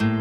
thank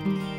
mm -hmm. you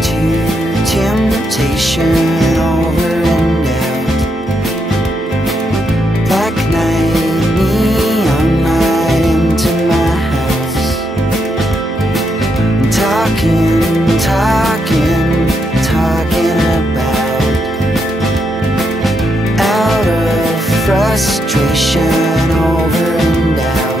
frustration over and out.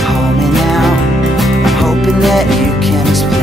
Call me now. I'm hoping that you can explain.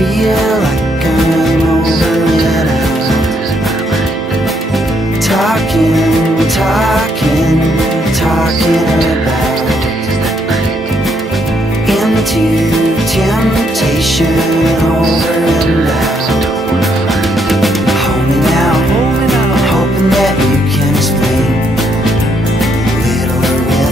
feel